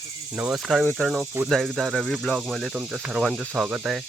नमस्कार मित्रांनो पुन्हा एकदा रवी ब्लॉगमध्ये तुमचं सर्वांचं स्वागत आहे.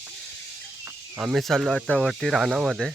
आम्ही चाललो आता वरती रानामध्ये.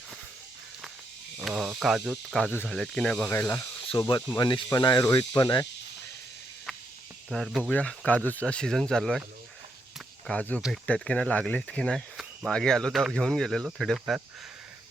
काजूत काजू झालेत की नाही बघायला. सोबत मनीष पण आहे रोहित पण आहे. तर बघूया काजूचा सीझन चालू आहे. काजू भेटतात की नाही लागलेत की नाही मागे आलो तेव्हा घेऊन गेलेलो थोडेफार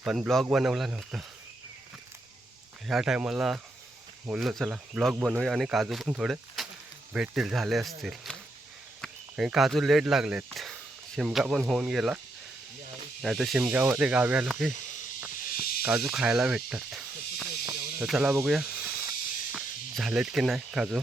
पण ब्लॉग बनवला नव्हता. ह्या टायमाला बोललो चला ब्लॉग बनवूया आणि काजू पण थोडे भेटतील झाले असतील. काही काजू लेट लागलेत. शिमगा पण होऊन गेला. नाही तर शिमग्यामध्ये गावी आलो की काजू खायला भेटतात. तर चला बघूया. झालेत की नाही काजू?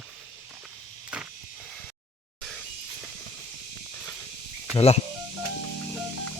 चला.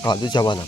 काजूच्या बाना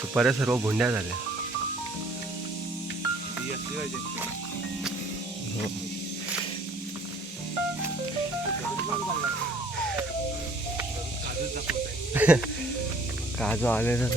सुपाऱ्या सर्व भुंड्या झाल्या. काजू आले तर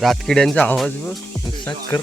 रातकिड्यांचा आवाज बघ नुसता कर.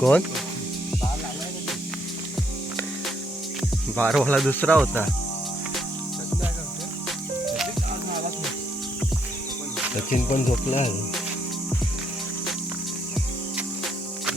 कोण? बारवाला दुसरा होता. सचिन पण झोपला आहे.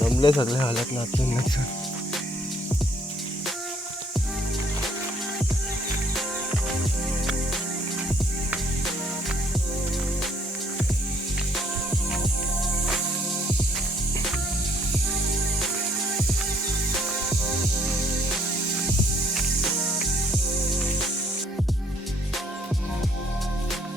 दमले सगळे हालत नाचून नाचून.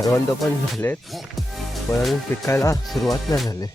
करवंद पण झालेत. पण अजून पिकायला सुरुवात नाही झाली.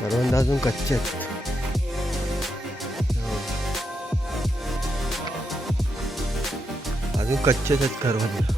करवंद अजून कच्चे आहेत. अजून कच्चेच आहेत करवंद.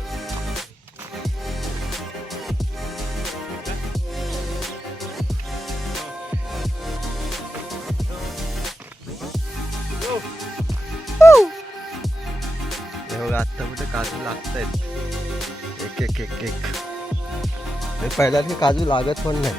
पहिल्याचे काजू लागत पण नाही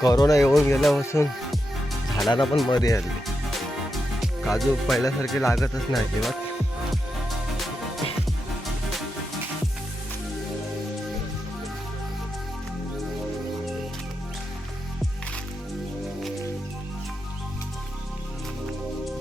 करोना येऊन गेल्यापासून झाडाला पण मरी आली काजू पहिल्यासारखे लागतच नाही किंवा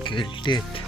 Get it.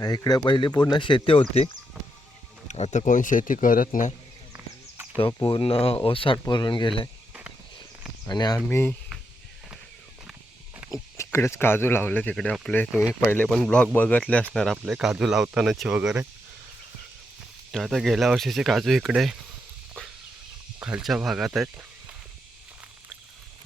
इकडे पहिली पूर्ण शेती होती. आता कोण शेती करत नाही. तो पूर्ण ओसाड पडून गेलाय. आणि आम्ही तिकडेच काजू लावले तिकडे आपले. तुम्ही पहिले पण ब्लॉग बघितले असणार आपले काजू लावतानाचे वगैरे. तर आता गेल्या वर्षीचे काजू इकडे खालच्या भागात आहेत.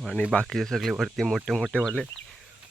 आणि बाकीचे सगळे वरती मोठे मोठेवाले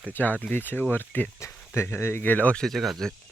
त्याच्या आदलीचे वरती आहेत. ते गेल्या वर्षीचे काजू आहेत.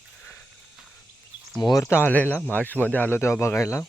मोहर तर आलेला मार्चमध्ये आलो तेव्हा बघायला.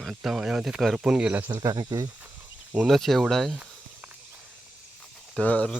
आता माझ्यामध्ये करपून गेला असेल कारण की ऊनच एवढं आहे. तर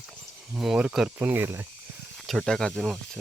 मोहर करपून गेला आहे छोट्या काजूंवरचं.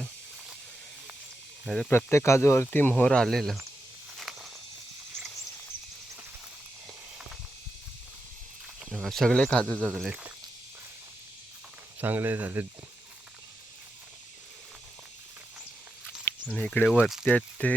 म्हणजे प्रत्येक काजूवरती मोहर आलेलं. सगळे काजू जगलेत. चांगले झालेत. आणि इकडे वरती आहेत ते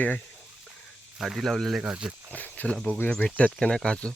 आधी लावलेले काजू. आहेत चला बघूया भेटतात की नाही काजू.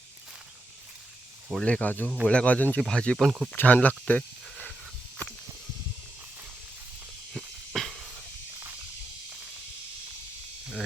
ओले काजू. ओल्या काजूंची भाजी पण खूप छान लागते.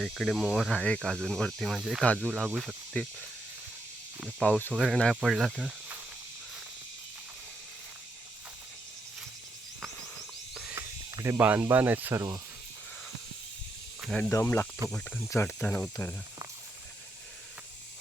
इकडे मोर आहे काजूंवरती. म्हणजे काजू लागू शकते. म्हणजे पाऊस वगैरे नाही पडला तर. इकडे बाण आहेत सर्व. दम लागतो पटकन चढताना उतरताना.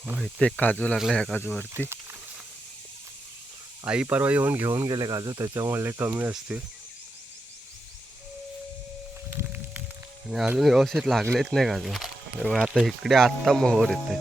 हो, इथे एक काजू लागला ह्या काजूवरती. आई परवा येऊन घेऊन गेले काजू त्याच्यामुळे कमी असतील. आणि अजून व्यवस्थित लागलेच नाही काजू. आता इकडे आत्ता मोहर येते.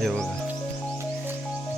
हे बघा.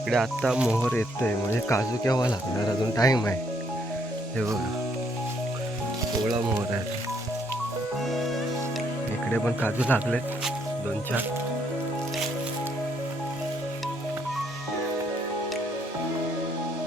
इकडे आत्ता मोहर येतोय म्हणजे काजू केव्हा लागणार? अजून टाईम आहे. हे बघा. ओळा मोहर आहे. इकडे पण काजू लागलेत दोन चार.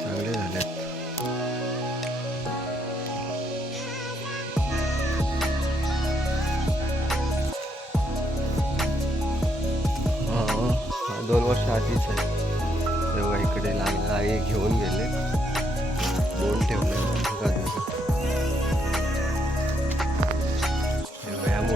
चांगले झालेत. दोन वर्ष आधीच आहे. तेव्हा इकडे लागला आई घेऊन गेले. दोन ठेवले. काजूचं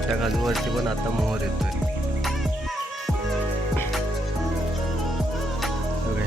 त्या काजूवरती पण आता मोहर येतोय.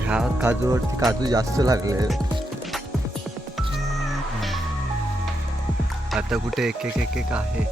ह्या काजूवरती काजू जास्त लागले. आता कुठे एक एक एक एक आहे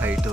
हाईट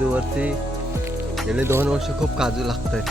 काजूवरती गेले दोन वर्ष खूप काजू लागत आहेत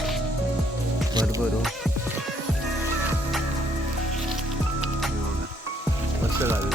भरभर मस्त काजू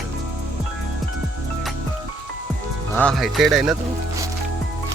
हा हायटेड आहे ना तो?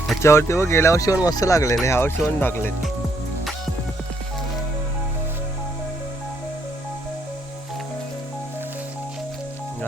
ह्याच्यावरती व गेल्या वर्षी पण मस्त लागलेले ह्या वर्षी पण टाकलेत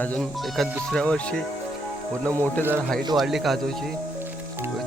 अजून एखाद दुसऱ्या वर्षी पूर्ण मोठे जर हाईट वाढली काजूची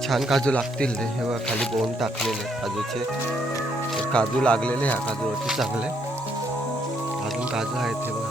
छान काजू लागतील ते हे बघा खाली बोन टाकलेले काजूचे. काजू लागलेले ह्या काजूवरती चांगले. अजून काजू आहेत हे बघा.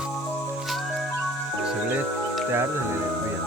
सगळे तयार झालेले आहेत बिया.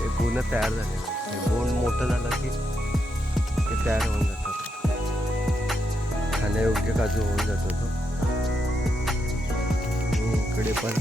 हे पूर्ण तयार झालेले आहेत. हे मोठं झालं की ते तयार होऊन जातात खाण्यायोग्य काजू होऊन जातो तो. इकडे पण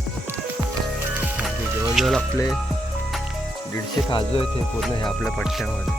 बाकी जवळजवळ आपले दीडशे काजू आहेत हे पूर्ण हे आपल्या पट्ट्यामध्ये.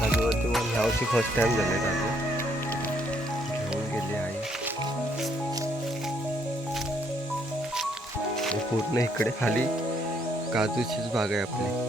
काजूवरती मला ह्यावर्षी फर्स्ट टाइम झाले काजू. घेऊन गेली आई. पूर्ण इकडे खाली काजूचीच बाग आहे आपली.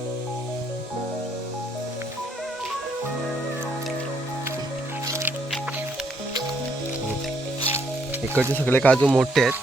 इकडचे सगळे काजू मोठे आहेत.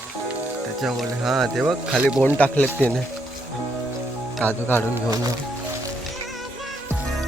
त्याच्यामुळे हां ते बघ खाली बोंड टाकलेत तिने काजू काढून घेऊन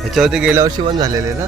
ह्याच्यावरती गेल्या वर्षी पण झालेले ना?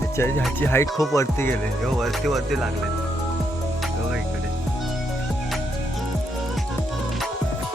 त्याच्या ह्याची हाईट खूप वरती गेले. हे वरती वरती लागले बघा इकडे.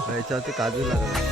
ह्याच्यावरती काजू लागले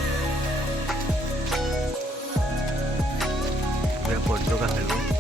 पडतो का खाली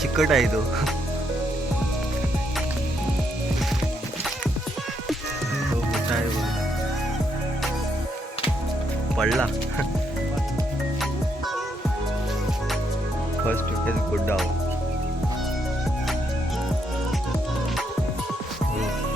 चिकट आहे तो. पडला. फर्स्ट इज गुड डाव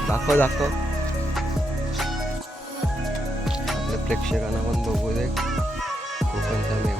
दाखव दाखव. आपल्या प्रेक्षकांना पण बघू दे. कोकणचा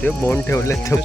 ते बोन ठेवले ते.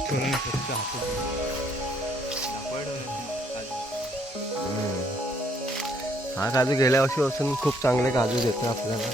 हा काजू गेल्या वर्षीपासून खूप चांगले काजू देतो आपल्याला.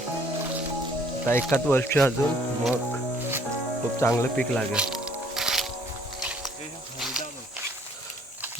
आता एकाच वर्ष अजून मग खूप चांगलं पीक लागेल.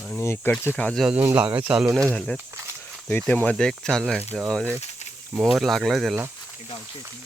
आणि इकडचे काजू अजून लागायला चालू नाही झालेत. तर इथे मध्ये एक चालू आहे. त्यामध्ये मोहर लागला त्याला हे गावचे आहेत ना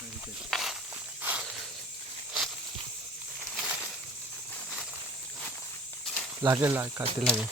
घरीच आहेत. लागेल लाग काटे लागेल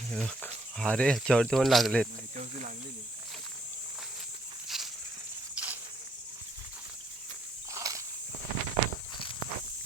हे बघ. हा रे ह्याच्यावरती पण लागलेत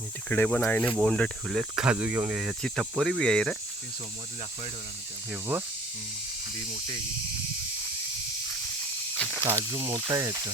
आणि तिकडे पण आईने बोंड ठेवलेत काजू घेऊन. ह्याची टप्पोरी बी आहे रे. ते सोमवार दाखवायला ठेवला हे बघ. बी मोठे. काजू मोठा आहे ह्याचा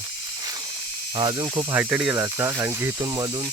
हा अजून खूप हायटेड गेला असता कारण की इथून मधून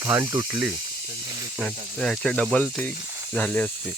फान तुटली. तरी ह्याचे डबल ती झाली असती.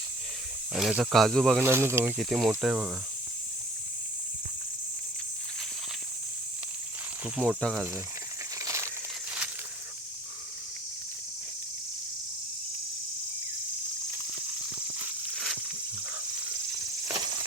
आणि याचा काजू बघणार ना तुम्ही किती मोठा आहे बघा. खूप मोठा काजू आहे.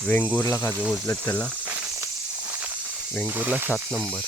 वेंगुर्ला काजू मोजलं त्याला. वेंगुर्ला सात नंबर.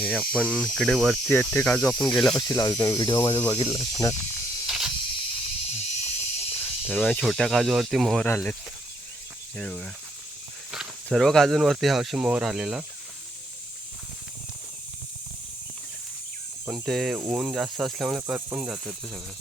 हे आपण इकडे वरती आहेत ते काजू आपण गेल्या वर्षी लावतो व्हिडिओमध्ये बघितलं असणार. तर छोट्या काजूवरती मोहर आलेत. हे बघा. सर्व काजूंवरती ह्या वर्षी मोहर आलेला. पण ते ऊन जास्त असल्यामुळे करपून जातं ते सगळं.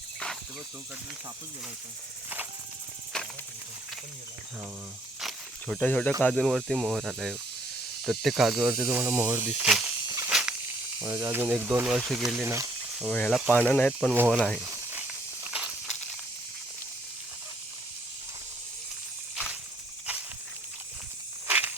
हा. छोट्या छोट्या काजूंवरती मोहर आला आहे प्रत्येक काजूवरती तुम्हाला मोहर दिसतो. म्हणजे अजून एक दोन वर्ष गेली ना मग ह्याला पानं नाहीत पण मोहर आहे.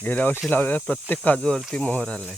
गेल्या वर्षी लावलेल्या प्रत्येक काजूवरती मोहर आलाय.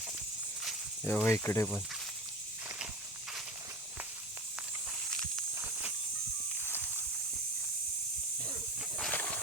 एवढा इकडे पण.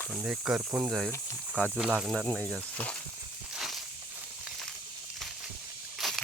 पण हे करपून जाईल. काजू लागणार नाही जास्त.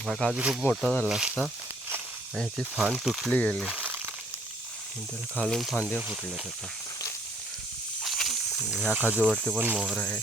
हा काजू खूप मोठा झाला असता. आणि ह्याची फान तुटली गेली. त्याला खालून फांद्या फुटल्या त्याचा ह्या काजूवरती पण मोहर आहे.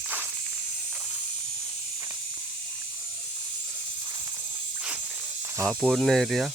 हा पूर्ण एरिया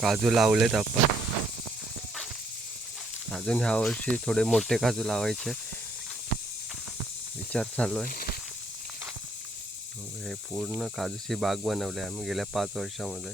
काजू लावलेत आपण. अजून ह्या वर्षी थोडे मोठे काजू लावायचे. विचार चालू आहे. हे पूर्ण काजूची बाग बनवली आहे आम्ही गेल्या पाच वर्षामध्ये.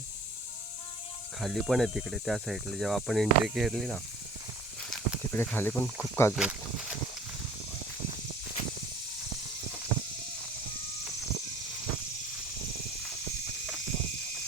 खाली पण आहे तिकडे त्या साईडला. जेव्हा आपण एंट्री केली ना तिकडे खाली पण खूप काजू आहेत.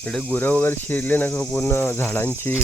इकडे गुरं वगैरे शिरले ना का पूर्ण झाडांची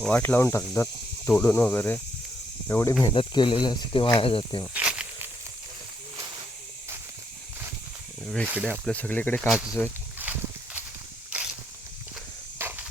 वाट लावून टाकतात तोडून वगैरे. एवढी मेहनत केलेली असते ते वाया जाते मग. इकडे आपल्या सगळीकडे काजू आहेत.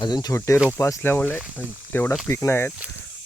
अजून छोटे रोपं असल्यामुळे तेवढा पीक नाही आहेत.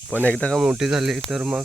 पण एकदा का मोठी झाली तर मग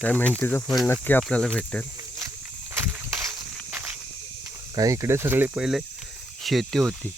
त्या मेहनतीचं फळ नक्की आपल्याला भेटेल. कारण इकडे सगळी पहिले शेती होती.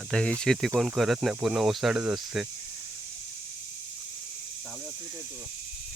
आता ही शेती कोण करत नाही पूर्ण ओसाडच असते.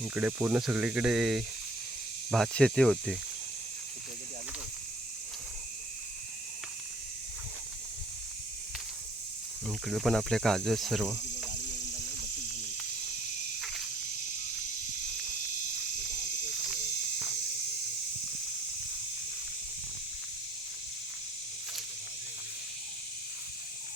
इकडे पूर्ण सगळीकडे भात शेती होती प्रगती आली काय इकडे पण आपले काजू आहेत सर्व.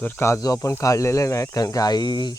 तर काजू आपण काढलेले नाहीत कारण की आई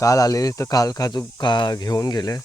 काल आलेली तर काल काजू का घेऊन गेले.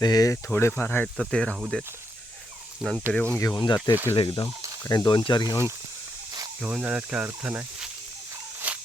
ते थोडेफार आहेत तर ते राहू देत. नंतर येऊन घेऊन जाते येतील एकदम. काही दोन चार घेऊन घेऊन जाण्यात काय अर्थ नाही.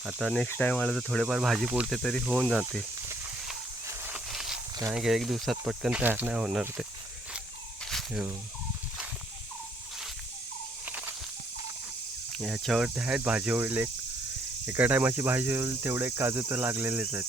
आता नेक्स्ट टाईम आलं तर थोडेफार भाजी पुरते तरी होऊन जाते. कारण की एक दिवसात पटकन तयार नाही होणार ते. हो. ह्याच्यावरती आहेत भाजी होईल एक. एका टायमाची भाजी होईल तेवढे काजू तर लागलेलेच आहेत.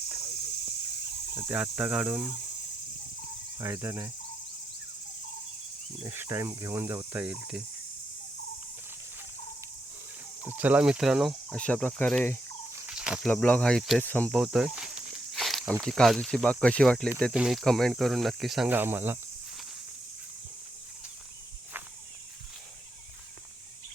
तर ते आत्ता काढून फायदा नाही. नेक्स्ट टाईम घेऊन जाता येईल ते. तर चला मित्रांनो अशा प्रकारे आपला ब्लॉग हा इथेच संपवतो आहे आमची काजूची बाग कशी वाटली ते तुम्ही कमेंट करून नक्की सांगा आम्हाला.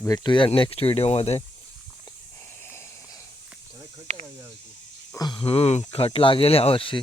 भेटूया नेक्स्ट व्हिडिओमध्ये खट लागेल यावर्षी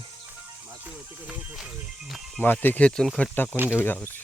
माती खेचून खट टाकून देऊ यावर्षी